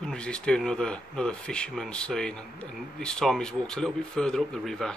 couldn't resist doing another another fisherman scene and, and this time he's walked a little bit further up the river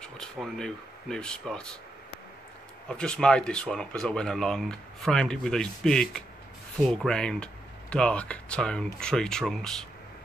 tried to find a new new spot. I've just made this one up as I went along framed it with these big foreground dark toned tree trunks.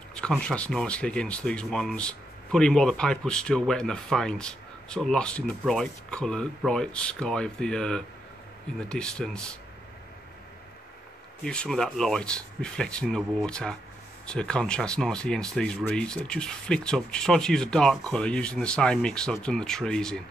Which contrast nicely against these ones put in while the paper was still wet and the faint sort of lost in the bright colour bright sky of the uh, in the distance. Use some of that light reflecting in the water to contrast nicely against these reeds that just flicked up. Just tried to use a dark colour using the same mix I've done the trees in.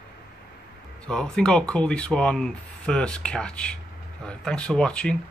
So I think I'll call this one First Catch. So thanks for watching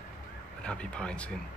and happy painting.